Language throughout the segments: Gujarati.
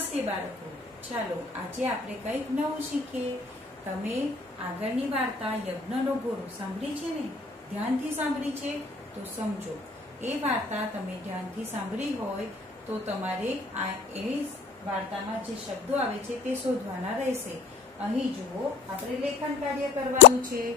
નમસ્તે બાળકો. ચાલો, આજે આપણે કંઈક નવું શીખીએ. તમે આગળની વાર્તા યજ્ઞનો ગુરુ સાંભળી છે ને? ધ્યાનથી સાંભળી છે? તો સમજો. એ વાર્તા તમે ધ્યાનથી સાંભળી હોય તો તમારે આ એ વાર્તામાં જે શબ્દો આવે છે તે શોધવાના રહેશે. અહીં જુઓ, આપણે લેખન કાર્ય કરવાનું છે.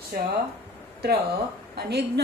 શ, ત્ર અને જ્ઞ.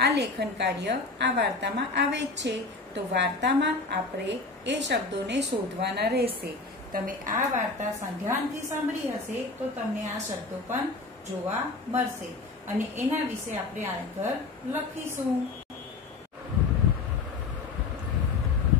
આ લેખન કાર્ય આ વાર્તામાં આવે જ છે. તો વાર્તામાં આપણે એ શબ્દોને શોધવાના રહેશે. તમે આ વાર્તા ધ્યાનથી સાંભળી હશે તો તમને આ શબ્દો પણ જોવા મળશે. અને એના વિશે આપણે આગળ લખીશું.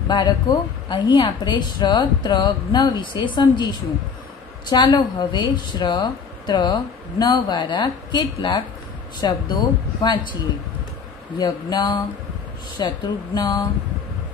બાળકો, અહીં આપણે શ્ર ત્ર જ્ઞ વિશે સમજીશું. ચાલો હવે શ્ર ત્ર જ્ઞ વાળા કેટલાક શબ્દો વાંચીએ. યજ્ઞ, શત્રુઘ્ન,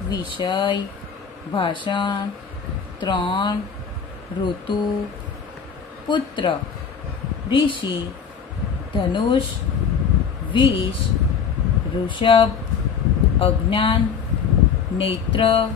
વિષય, ભાષણ, ત્રણ, ઋતુ, પુત્ર, ઋષિ, ધનુષ, વિષ, ઋષભ, અજ્ઞાન, નેત્ર,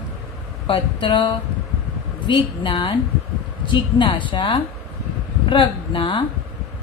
પત્ર, વિજ્ઞાન, જિજ્ઞાસા, પ્રજ્ઞા,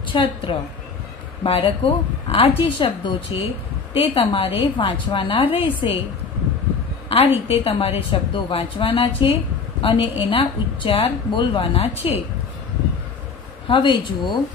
છત્ર. બાળકો, આ જે શબ્દો છે તે તમારે વાંચવાના રહેશે. આ રીતે તમારે શબ્દો વાંચવાના છે અને એના ઉચ્ચાર બોલવાના છે. હવે જુઓ.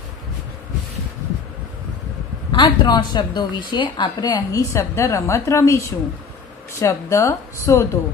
આ ત્રણ શબ્દો વિશે આપણે અહીં શબ્દ રમત રમીશું. શબ્દ શોધો.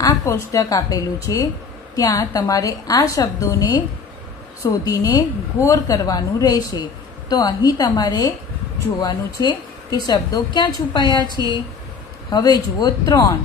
આ કોષ્ટક આપેલું છે. ત્યાં તમારે આ શબ્દોને શોધીને ગોર કરવાનું રહેશે. તો અહીં તમારે જોવાનું છે કે શબ્દો ક્યાં છુપાયા છે? હવે જુઓ ત્રણ.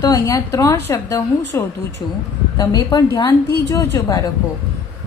તો અહીંયા ત્રણ શબ્દ હું શોધું છું. તમે પણ ધ્યાનથી જોજો બાળકો.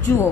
જુઓ,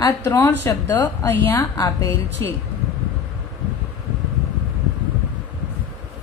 આ ત્રણ શબ્દ અહીંયા આપેલ છે.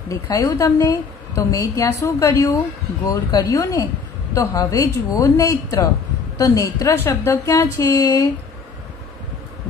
દેખાયું તમને? તો મેં ત્યાં શું કર્યું? ગોળ કર્યું ને? તો હવે જુઓ નેત્ર. તો નેત્ર શબ્દ ક્યાં છે?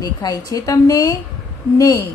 દેખાય છે તમને? ને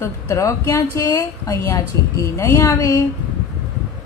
તો ત્ર ક્યાં છે? અહીંયા છે. એ નહીં આવે.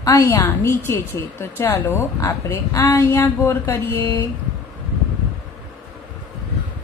અહીંયા નીચે છે. તો ચાલો આપણે આ અહીંયા ગોર કરીએ.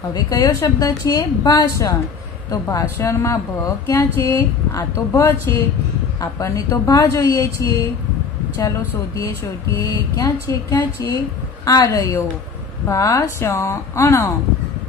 હવે કયો શબ્દ છે? ભાષણ. તો ભાષણમાં ભ ક્યાં છે? આ તો ભ છે. આપણને તો ભા જોઈએ છીએ ચાલો શોધીએ શોધીએ. ક્યાં છે? ક્યાં છે? આ રહ્યો. ભાષણ.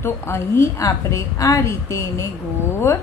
તો અહીં આપણે આ રીતે એને ગોળ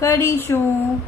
કરીશું.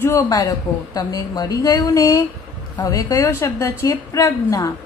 જુઓ બાળકો, તમને મળી ગયું ને? હવે કયો શબ્દ છે? પ્રજ્ઞા.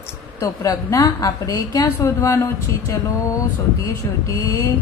તો પ્રજ્ઞા આપણે ક્યાં શોધવાનો છે? ચલો, શોધીએ શોધીએ.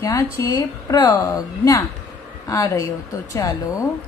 ક્યાં છે? પ્રજ્ઞા. આ રહ્યો. તો ચાલો,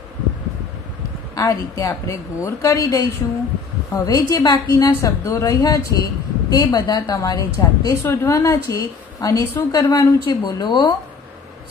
આ રીતે આપણે ગોર કરી દઈશું. હવે જે બાકીના શબ્દો રહ્યા છે, તે બધા તમારે જાતે શોધવાના છે. અને શું કરવાનું છે? બોલો.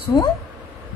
શું?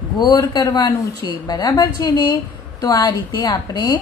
ગોર કરવાનું છે. બરાબર છે ને? તો આ રીતે આપણે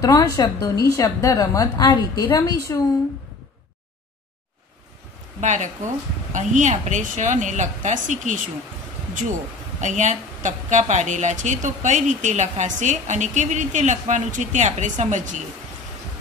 ત્રણ શબ્દોની શબ્દ રમત આ રીતે રમીશું. બાળકો, અહીં આપણે શ ને લખતા શીખીશું. જુઓ, અહીંયા તબકા પાડેલા છે તો કઈ રીતે લખાશે અને કેવી રીતે લખવાનું છે તે આપણે સમજીએ.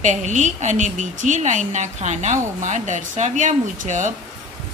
પહેલી અને બીજી લાઈનના ખાનાઓમાં દર્શાવ્યા મુજબ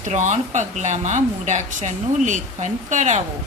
ત્રણ પગલામાં મૂળાક્ષરનું લેખન કરાવો.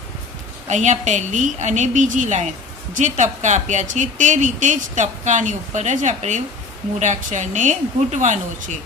અહીંયા પહેલી અને બીજી લાઈન. જે તબકા આપ્યા છે તે રીતે જ તબકાની ઉપર જ આપણે મૂળાક્ષરને ઘૂંટવાનો છે.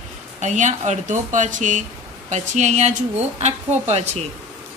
અહીંયા અડધો પ છે, પછી અહીંયા જુઓ આખો પ છે.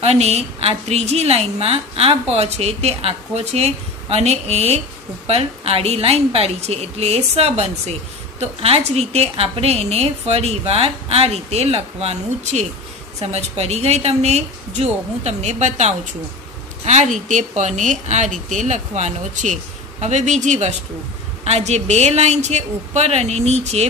અને આ ત્રીજી લાઈનમાં આ પ છે તે આખો છે અને એ ઉપર આડી લાઈન પાડી છે એટલે એ સ બનશે. તો આ જ રીતે આપણે એને ફરીવાર આ રીતે લખવાનું છે. સમજ પડી ગઈ તમને? જુઓ હું તમને બતાવું છું. આ રીતે પને આ રીતે લખવાનો છે. હવે બીજી વસ્તુ. આ જે બે લાઈન છે ઉપર અને નીચે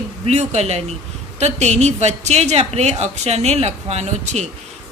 બ્લુ કલરની, તો તેની વચ્ચે જ આપણે અક્ષરને લખવાનો છે.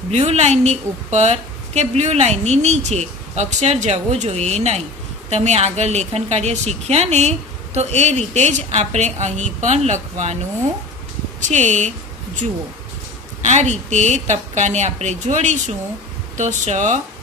બ્લુ લાઇનની ઉપર કે બ્લુ લાઇનની નીચે અક્ષર જવો જોઈએ નહીં. તમે આગળ લેખન કાર્ય શીખ્યા ને, તો એ રીતે જ આપણે અહીં પણ લખવાનું છે. જુઓ. આ રીતે તબકાને આપણે જોડીશું. તો શ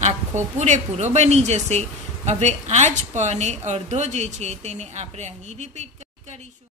આખો પૂરેપૂરો બની જશે. હવે આ જ પને અડધો જે છે તેને આપણે અહીં રિપીટ કરીશું.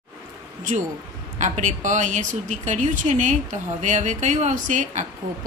જુઓ આપણે પ અહીંયા સુધી કર્યું છે ને, તો હવે હવે કયું આવશે? આખો પ.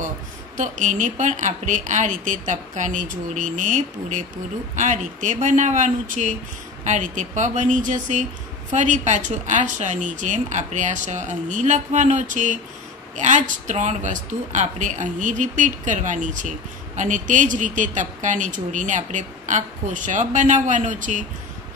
તો એને પણ આપણે આ રીતે તબકાને જોડીને પૂરેપૂરું આ રીતે બનાવવાનું છે. આ રીતે પ બની જશે. ફરી પાછો આ શની જેમ આપણે આ શ અહીં લખવાનો છે. આ જ ત્રણ વસ્તુ આપણે અહીં રિપીટ કરવાની છે. અને તે જ રીતે તબકાને જોડીને આપણે આખો શ બનાવવાનો છે.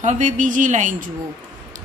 હવે બીજી લાઈન જુઓ.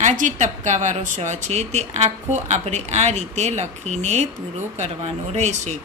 આ જે તબકાવાળો શ છે તે આખો આપણે આ રીતે લખીને પૂરો કરવાનો રહેશે.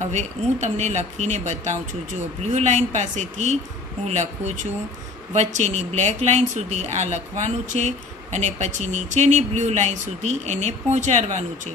હવે હું તમને લખીને બતાવું છું. જો બ્લુ લાઈન પાસેથી હું લખું છું, વચ્ચેની બ્લેક લાઈન સુધી આ લખવાનું છે અને પછી નીચેની બ્લુ લાઈન સુધી એને પહોંચાડવાનું છે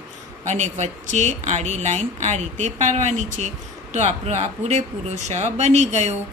અને વચ્ચે આડી લાઈન આ રીતે પાડવાની છે. તો આપણો આ પૂરેપૂરો શ બની ગયો.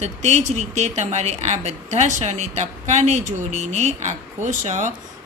તો તે જ રીતે તમારે આ બધા શને તબક્કાને જોડીને આખો શ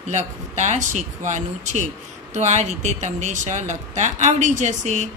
લખતા શીખવાનું છે. તો આ રીતે તમને શ લખતા આવડી જશે.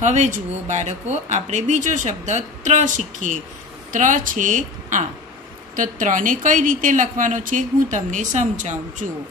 હવે જુઓ બાળકો, આપણે બીજો શબ્દ ત્ર શીખીએ. ત્ર છે આ. તો ત્રને કઈ રીતે લખવાનો છે હું તમને સમજાવું. જુઓ.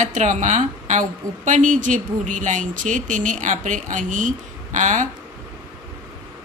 આ ત્રમાં આ ઉપરની જે ભૂરી લાઈન છે તેને આપણે અહીં આ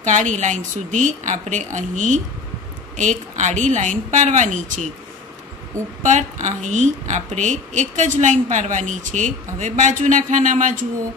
કાળી લાઈન સુધી આપણે અહીં એક આડી લાઈન પાડવાની છે. ઉપર અહીં આપણે એક જ લાઈન પાડવાની છે. હવે બાજુના ખાનામાં જુઓ.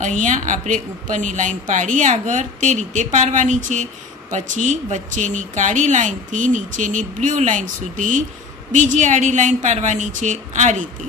અહીંયા આપણે ઉપરની લાઈન પાડી આગળ તે રીતે પાડવાની છે. પછી વચ્ચેની કાળી લાઈનથી નીચેની બ્લુ લાઈન સુધી બીજી આડી લાઈન પાડવાની છે આ રીતે.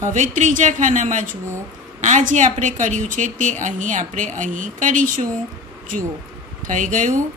હવે ત્રીજા ખાનામાં જુઓ. આ જે આપણે કર્યું છે તે અહીં આપણે અહીં કરીશું. જુઓ. થઈ ગયું.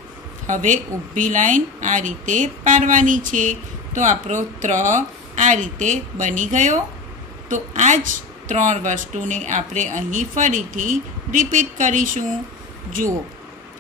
હવે ઊભી લાઈન આ રીતે પાડવાની છે. તો આપણો ત્ર આ રીતે બની ગયો. તો આ જ ત્રણ વસ્તુને આપણે અહીં ફરીથી રિપીટ કરીશું. જુઓ,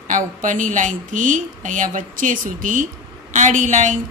આ ઉપરની લાઈનથી અહીંયા વચ્ચે સુધી આડી લાઈન,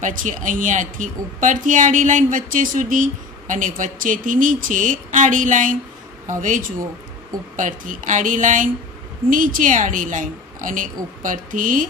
પછી અહીંયાથી ઉપરથી આડી લાઈન વચ્ચે સુધી અને વચ્ચેથી નીચે આડી લાઈન. હવે જુઓ, ઉપરથી આડી લાઈન, નીચે આડી લાઈન. અને ઉપરથી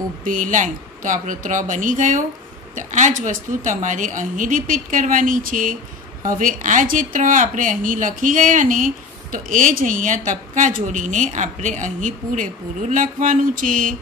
ઊભી લાઈન. તો આપણો ત્ર બની ગયો. તો આ જ વસ્તુ તમારે અહીં રિપીટ કરવાની છે. હવે આ જે ત્ર આપણે અહીં લખી ગયા ને તો એ જ અહીંયા તબકા જોડીને આપણે અહીં પૂરેપૂરું લખવાનું છે.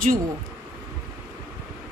જુઓ.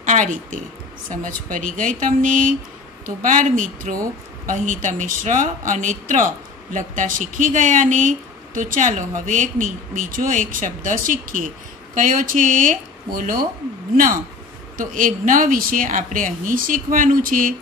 આ રીતે. સમજ પડી ગઈ તમને? તો બાર મિત્રો, અહીં તમે શ્ર અને ત્ર લખતા શીખી ગયા ને તો ચાલો હવે એક બીજો એક શબ્દ શીખીએ. કયો છે એ? બોલો જ્ઞ તો એ જ્ઞ વિશે આપણે અહીં શીખવાનું છે.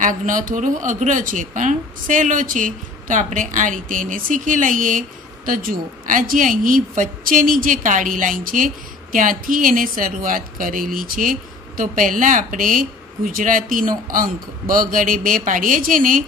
આ જ્ઞ થોડો અઘરો છે, પણ સહેલો છે. તો આપણે આ રીતે એને શીખી લઈએ. તો જુઓ આ જે અહીં વચ્ચેની જે કાળી લાઈન છે, ત્યાંથી એને શરૂઆત કરેલી છે. તો પહેલાં આપણે ગુજરાતીનો અંક બ ગળે બે પાડીએ છીએ ને,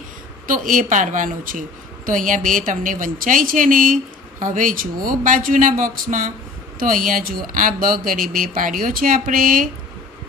તો એ પાડવાનો છે. તો અહીંયા બે તમને વંચાય છે ને. હવે જુઓ બાજુના બોક્સમાં. તો અહીંયા જુઓ, આ બ ગરે બે પાડ્યો છે આપણે.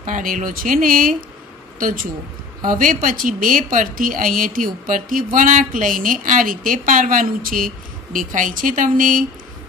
પાડેલો છે ને. તો જુઓ, હવે પછી બે પરથી અહીંયાથી ઉપરથી વળાંક લઈને આ રીતે પાડવાનું છે. દેખાય છે તમને?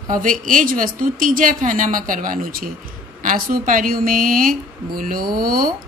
હવે એ જ વસ્તુ ત્રીજા ખાનામાં કરવાનું છે. આ શું પાડ્યું મેં. બોલો.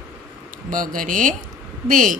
બગરે બે.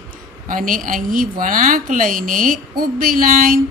અને અહીં વળાંક લઈને ઊભી લાઈન.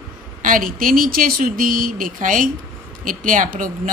આ રીતે નીચે સુધી દેખાય. એટલે આપણો જ્ઞ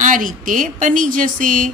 આ રીતે બની જશે.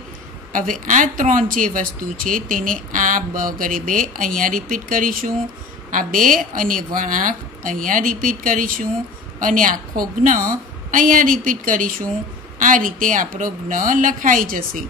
હવે આ ત્રણ જે વસ્તુ છે તેને આ બગડે બે અહીંયા રિપીટ કરીશું. આ બે અને વળાંક અહીંયા રિપીટ કરીશું. અને આખો જ્ઞ અહીંયા રિપીટ કરીશું. આ રીતે આપણો જ્ઞ લખાઈ જશે.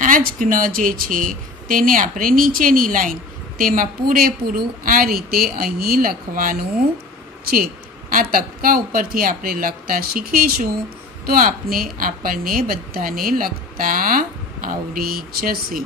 આ જ જ્ઞ જે છે તેને આપણે નીચેની લાઈન તેમાં પૂરેપૂરું આ રીતે અહીં લખવાનું છે. આ તબકા ઉપરથી આપણે લખતા શીખીશું, તો આપને, આપણને બધાને લખતા આવડી જશે.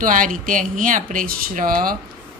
તો આ રીતે અહીં આપણે શ્ર,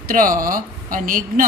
ત્ર અને જ્ઞ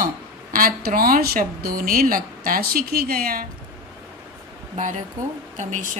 આ ત્રણ શબ્દોને લખતા શીખી ગયા. બાળકો, તમે શ,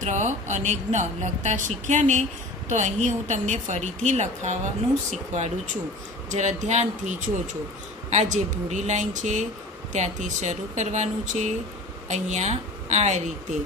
ત્ર અને જ્ઞ લખતા શીખ્યા ને તો અહીં હું તમને ફરીથી લખાવાનું શીખવાડું છું. જરા ધ્યાનથી જોજો. આ જે ભૂરી લાઈન છે ત્યાંથી શરૂ કરવાનું છે. અહીંયા આ રીતે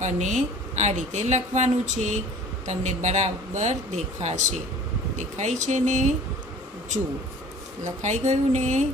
અને આ રીતે લખવાનું છે. તમને બરાબર દેખાશે. દેખાય છે ને? જુઓ. લખાઈ ગયું ને?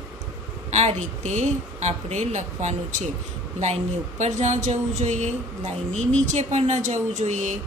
આ રીતે આપણે લખવાનું છે. લાઈનની ઉપર ન જવું જોઈએ. લાઈનની નીચે પણ ન જવું જોઈએ.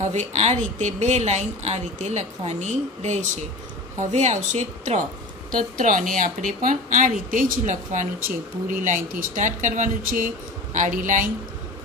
હવે આ રીતે બે લાઈન આ રીતે લખવાની રહેશે. હવે આવશે ત્ર તો ત્રને આપણે પણ આ રીતે જ લખવાનું છે. ભૂરી લાઈનથી સ્ટાર્ટ કરવાનું છે. આડી લાઈન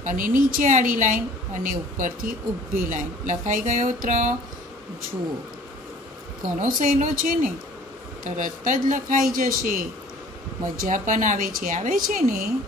અને નીચે આડી લાઈન અને ઉપરથી ઊભી લાઈન લખાઈ ગયો ત્ર. જુઓ. ઘણો સહેલો છે ને? તરત જ લખાઈ જશે. મજા પણ આવે છે. આવે છે ને?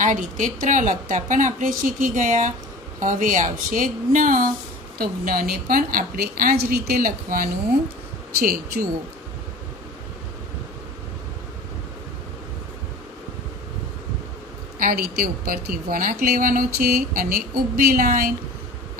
આ રીતે ત્ર લખતા પણ આપણે શીખી ગયા. હવે આવશે જ્ઞ. તો જ્ઞને પણ આપણે આ જ રીતે લખવાનું છે. જુઓ. આ રીતે ઉપરથી વળાંક લેવાનો છે અને ઊભી લાઈન.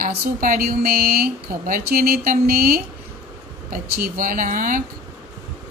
આ શું પાડ્યું મેં. ખબર છે ને તમને? પછી વળાંક,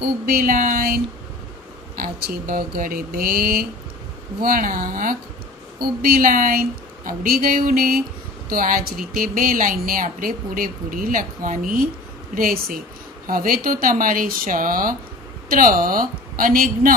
ઊભી લાઈન. આ છે બગડે બે. વળાંક, ઊભી લાઈન. આવડી ગયું ને? તો આ જ રીતે બે લાઈનને આપણે પૂરેપૂરી લખવાની રહેશે. હવે તો તમારે શ ત્ર અને જ્ઞ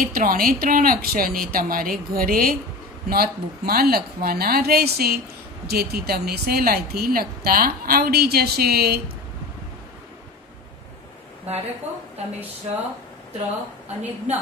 એ ત્રણે ત્રણ અક્ષરને તમારે ઘરે નોટબુકમાં લખવાના રહેશે, જેથી તમને સહેલાઈથી લખતા આવડી જશે. બાળકો, તમે શ્ર ત્ર અને જ્ઞ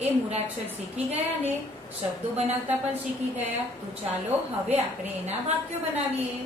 એ મૂળાક્ષર શીખી ગયા ને? શબ્દો બનાવતા પણ શીખી ગયા. તો ચાલો હવે આપણે એના વાક્યો બનાવીએ.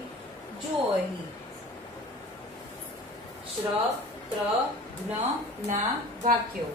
જો અહીં શ્ર ત્ર જ્ઞ ના વાક્યો.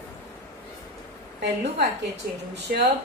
પહેલું વાક્ય છે ઋષભ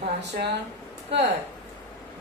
ભાષણ કર.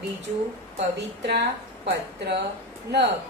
બીજું પવિત્રા પત્ર લખ.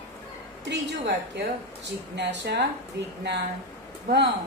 ત્રીજું વાક્ય જિજ્ઞાસા વિજ્ઞાન ભમ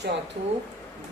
ચોથું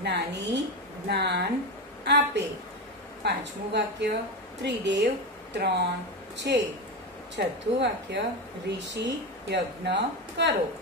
જ્ઞાની જ્ઞાન આપે. પાંચમું વાક્ય ત્રિદેવ ત્રણ છે. છઠ્ઠું વાક્ય ઋષિ યજ્ઞ કરો.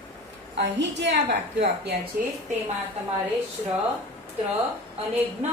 અહીં જે આ વાક્યો આપ્યા છે, તેમાં તમારે શ્ર ત્ર અને જ્ઞ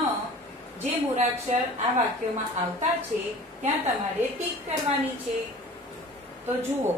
જે મૂળાક્ષર આ વાક્યોમાં આવતા છે, ત્યાં તમારે ટીક કરવાની છે. તો જુઓ,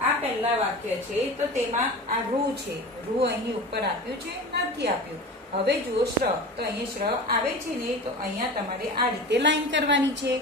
આ પહેલા વાક્ય છે, તો તેમાં આ રૂ છે. રૂ અહીં ઉપર આપ્યું છે, નથી આપ્યું. હવે જુઓ શ્ર, તો અહીં શ્ર આવે છે ને, તો અહીંયા તમારે આ રીતે લાઈન કરવાની છે.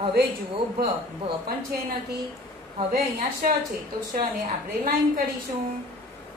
હવે જુઓ ભ ભ પણ છે નથી. હવે અહીંયા શ છે, તો શ ને આપણે લાઈન કરીશું.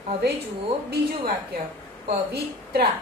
હવે જુઓ બીજું વાક્ય, પવિત્રા.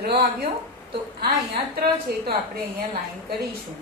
ત્ર આવ્યો, તો આ અહીંયા ત્ર છે, તો આપણે અહીંયા લાઈન કરીશું.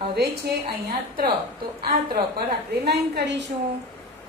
હવે છે અહીંયા ત્ર, તો આ ત્ર પર આપણે લાઈન કરીશું.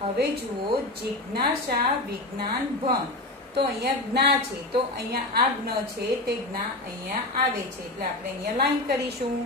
હવે જુઓ, જિજ્ઞાસા વિજ્ઞાન ભણ તો અહીંયા જ્ઞા છે, તો અહીંયા આ જ્ઞ છે, તે જ્ઞા અહીંયા આવે છે, એટલે આપણે અહીંયા લાઈન કરીશું.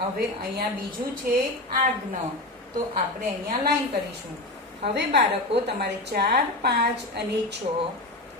હવે અહીંયા બીજું છે આ જ્ઞ, તો આપણે અહીંયા લાઈન કરીશું. હવે બાળકો, તમારે ચાર, પાંચ અને છ,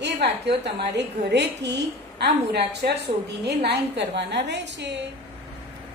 એ વાક્યો તમારે ઘરેથી આ મૂળાક્ષર શોધીને લાઈન કરવાના રહેશે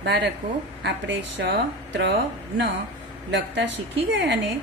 બાળકો, આપણે શ ત્ર, ન લખતા શીખી ગયા ને?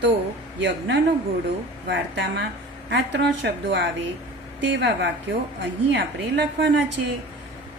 તો યજ્ઞનો ઘોડો વાર્તામાં આ ત્રણ શબ્દો આવે તેવા વાક્યો અહીં આપણે લખવાના છે.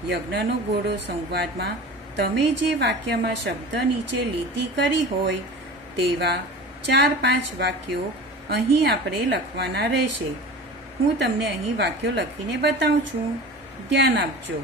યજ્ઞનો ઘોડો સંવાદમાં તમે જે વાક્યમાં શબ્દ નીચે લીટી કરી હોય તેવા ચાર પાંચ વાક્યો અહીં આપણે લખવાના રહેશે. હું તમને અહીં વાક્યો લખીને બતાવું છું. ધ્યાન આપજો.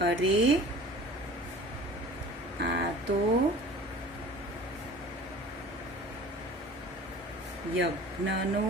અરે આ તો યજ્ઞનો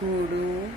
ઘોડો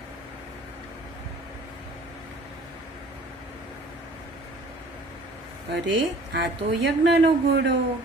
અરે, આ તો યજ્ઞનો ઘોડો.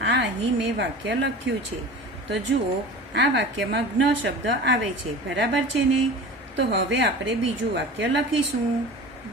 આ અહીં મેં વાક્ય લખ્યું છે. તો જુઓ, આ વાક્યમાં જ્ઞ શબ્દ આવે છે. બરાબર છે ને? તો હવે આપણે બીજું વાક્ય લખીશું.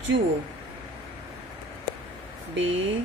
જુઓ. બે,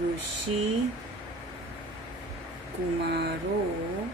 ઋષિ કુમારો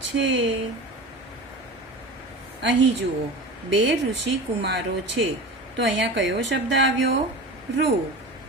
છે. અહીં જુઓ. બે ઋષિ કુમારો છે. તો અહીંયા કયો શબ્દ આવ્યો? રૂ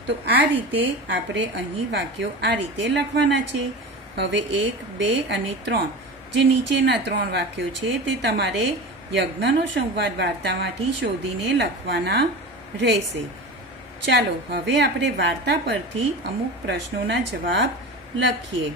તો આ રીતે આપણે અહીં વાક્યો આ રીતે લખવાના છે. હવે એક બે અને ત્રણ. જે નીચેના ત્રણ વાક્યો છે તે તમારે યજ્ઞનો સંવાદ વાર્તામાંથી શોધીને લખવાના રહેશે. ચાલો હવે આપણે વાર્તા પરથી અમુક પ્રશ્નોના જવાબ લખીએ.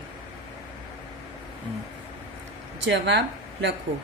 જવાબ લખો.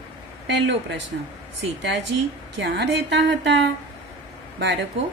પહેલો પ્રશ્ન, સીતાજી ક્યાં રહેતા હતા? બાળકો,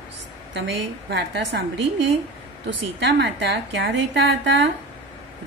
તમે વાર્તા સાંભળીને, તો સીતા માતા ક્યાં રહેતા હતા?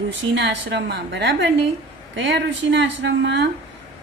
ઋષિના આશ્રમમાં, બરાબર ને? કયા ઋષિના આશ્રમમાં?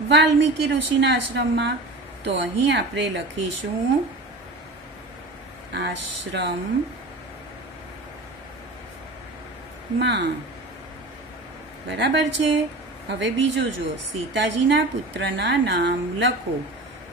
વાલ્મીકી ઋષિના આશ્રમમાં. તો અહીં આપણે લખીશું, આશ્રમમાં. બરાબર છે? હવે બીજું જુઓ. સીતાજીના પુત્રના નામ લખો.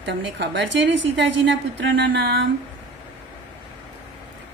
તમને ખબર છે ને સીતાજીના પુત્રના નામ?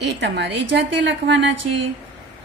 એ તમારે જાતે લખવાના છે.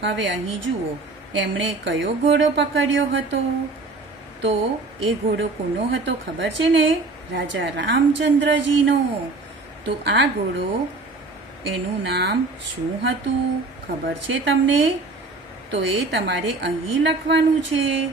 હવે અહીં જુઓ. એમણે કયો ઘોડો પકડ્યો હતો? તો એ ઘોડો કોનો હતો ખબર છે ને? રાજા રામચંદ્રજીનો. તો આ ઘોડો એનું નામ શું હતું? ખબર છે તમને? તો એ તમારે અહીં લખવાનું છે.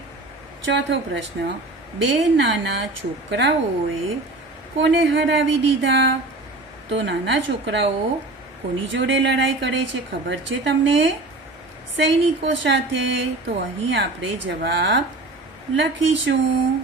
ચોથો પ્રશ્ન, બે નાના છોકરાઓએ કોને હરાવી દીધા? તો નાના છોકરાઓ કોની જોડે લડાઈ કરે છે ખબર છે તમને? સૈનિકો સાથે. તો અહીં આપણે જવાબ લખીશું.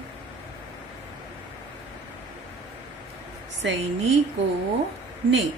સૈનિકોને.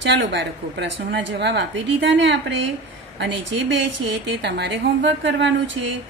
ચાલો બાળકો, પ્રશ્નોના જવાબ આપી દીધા ને આપણે. અને જે બે છે તે તમારે હોમવર્ક કરવાનું છે.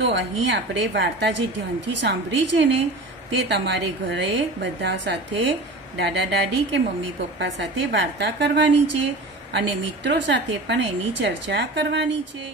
તો અહીં આપણે વાર્તા જે ધ્યાનથી સાંભળી છે ને, તે તમારે ઘરે બધા સાથે, દાદા દાદી કે મમ્મી પપ્પા સાથે વાર્તા કરવાની છે અને મિત્રો સાથે પણ એની ચર્ચા કરવાની છે.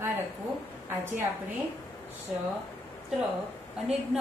બાળકો, આજે આપણે શ ત્ર અને જ્ઞ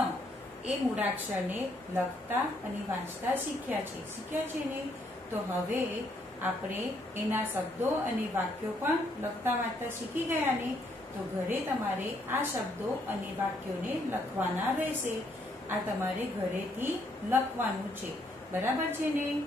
એ મૂળાક્ષરને લખતા અને વાંચતા શીખ્યા છે. શીખ્યા છે ને? તો હવે આપણે એના શબ્દો અને વાક્યો પણ લખતા વાંચતા શીખી ગયા ને? તો ઘરે તમારે આ શબ્દો અને વાક્યોને લખવાના રહેશે. આ તમારે ઘરેથી લખવાનું છે. બરાબર છે ને?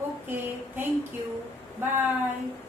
Okay, thank you. બાય.